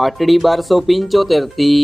પાટડી બારસો પંચોતેરથી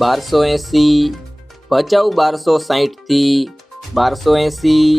બારસો એંસી, ભચાઉ બારસો સાહીઠથી બારસો એંસી,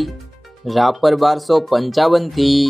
રાપર બારસો પંચાવનથી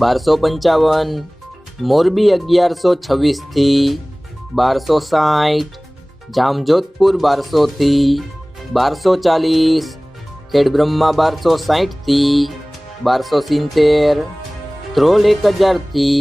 બારસો પંચાવન, મોરબી અગિયારસો છવ્વીસથી બારસો સાઠ જામજોધપુર બારસોથી બારસો ચાલીસ, ખેડબ્રહ્મા બારસો સાહીઠથી બારસો સિત્તેર, ધ્રોલ એક હજારથી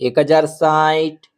એક હજાર સાઠ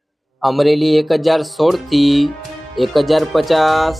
અમરેલી એક હજાર સોળથી, એક હજાર પચાસ,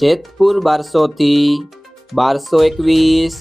જેતપુર બારસોથી, બારસો એકવીસ,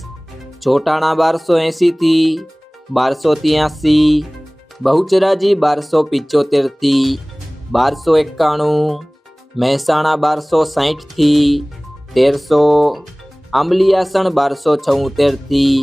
ચોટાણા બારસો એંશીથી, બારસો ત્યાંસી બહુચરાજી બારસો પિચોતેરથી, બારસો એકાણું, મહેસાણા બારસો સાહીઠથી, તેરસો આંબલિયાસણ બારસો છોતેરથી,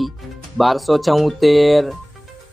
બારસો છોતેર,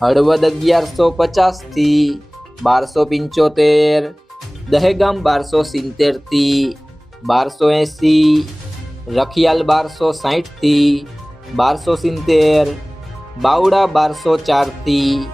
હળવદ અગિયારસો પચાસથી બારસો પંચોતેર, દહેગામ બારસો સિત્તેરથી બારસો એંસી રખિયાલ બારસો સાહીઠથી બારસો સિત્તેર, બાવડા બારસો ચારથી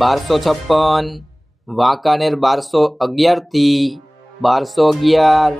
બારસો છપ્પન, વાંકાનેર બારસો અગિયારથી બારસો અગિયાર,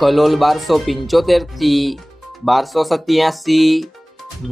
કલોલ બારસો પંચોતેરથી બારસો સત્યાસી,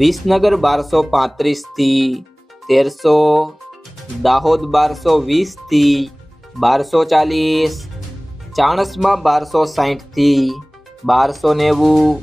વિસનગર બારસો પાંત્રીસથી તેરસો દાહોદ બારસો વીસથી બારસો ચાલીસ, ચાણસમાં બારસો સાહીઠથી બારસો નેવું,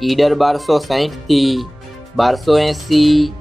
ઈડર બારસો સાહીઠથી બારસો એંસી,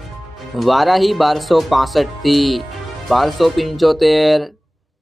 વારાહી બારસો પાસઠથી બારસો પંચોતેર,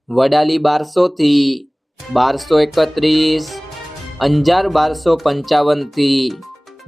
વડાલી બારસોથી બારસો એકત્રીસ, અંજાર બારસો પંચાવનથી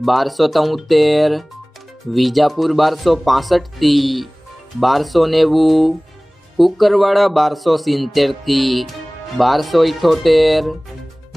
બારસો તોતેર, વિજાપુર બારસો પાસઠથી બારસો નેવું કુકરવાડા બારસો સિત્તેરથી બારસો ઇઠોતેર,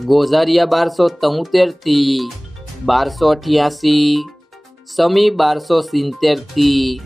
ગોઝારિયા બારસો તોતેરથી બારસો અઠ્યાસી, સમી બારસો સિત્તેરથી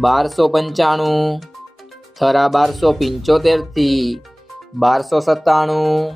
બારસો પંચાણું, થરા બારસો પંચોતેરથી બારસો સત્તાણું,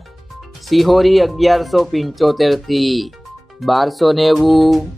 સિહોરી અગિયારસો પંચોતેરથી બારસો નેવું,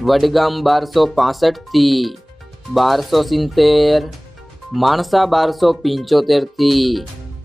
વડગામ બારસો પાસઠથી બારસો સિત્તેર, માણસા બારસો પંચોતેરથી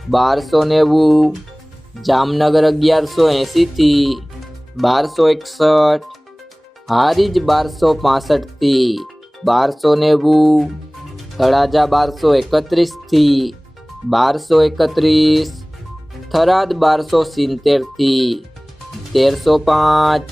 બારસો નેવું, જામનગર અગિયારસો એંશીથી બારસો એકસઠ, હારીજ બારસો પાસઠથી બારસો નેવું, તળાજા બારસો એકત્રીસથી બારસો એકત્રીસ, થરાદ બારસો સિત્તેરથી તેરસો પાંચ,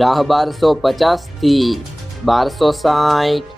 રાહ બારસો પચાસથી બારસો સાઠ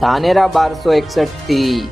ધાનેરા બારસો એકસઠથી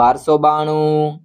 બારસો બાણું,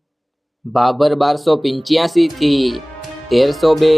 ભાભર બારસો પંચ્યાસીથી તેરસો બે,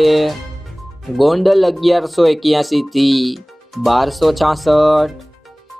ગોંડલ અગિયારસો એક્યાસીથી બારસો છાસઠ,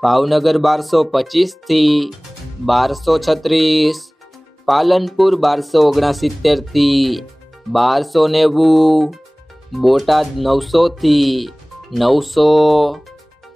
ભાવનગર બારસો પચીસથી બારસો છત્રીસ, પાલનપુર બારસો ઓગણસિત્તેરથી બારસો નેવું, બોટાદ નવસોથી નવસો,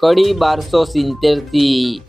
કડી બારસો સિત્તેરથી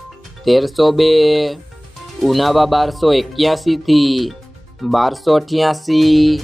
તેરસો બે, ઉનાવા બારસો એક્યાસીથી બારસો અઠ્યાસી,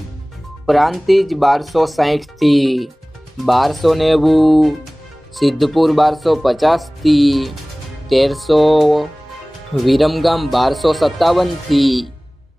પ્રાંતિજ બારસો સાહીઠથી બારસો નેવું, સિદ્ધપુર બારસો પચાસથી તેરસો, વિરમગામ બારસો સત્તાવનથી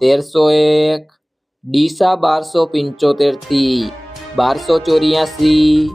તેરસો એક, ડીસા બારસો પંચોતેરથી બારસો ચોર્યાસી,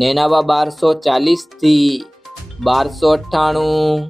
નેનાવા બારસો ચાલીસથી બારસો અઠ્ઠાણું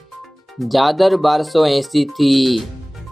જાદર બારસો એંસીથી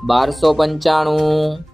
બારસો પંચાણું,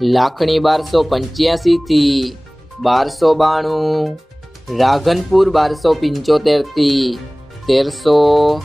લાખણી બારસો પંચ્યાસીથી બારસો બાણું રાધનપુર બારસો પંચોતેરથી તેરસો,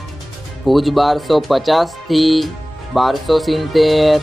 ભુજ બારસો પચાસથી બારસો સિત્તેર,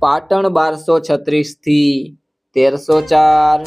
પાટણ બારસો છત્રીસથી તેરસો ચાર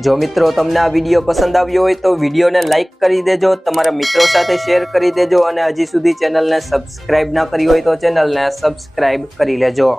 જો મિત્રો તમને આ વીડિયો પસંદ આવ્યો હોય તો વિડીયોને લાઇક કરી દેજો, તમારા મિત્રો સાથે શેર કરી દેજો અને હજી સુધી ચેનલને સબસ્ક્રાઇબ ના કરી હોય તો ચેનલને સબસ્ક્રાઇબ કરી લેજો.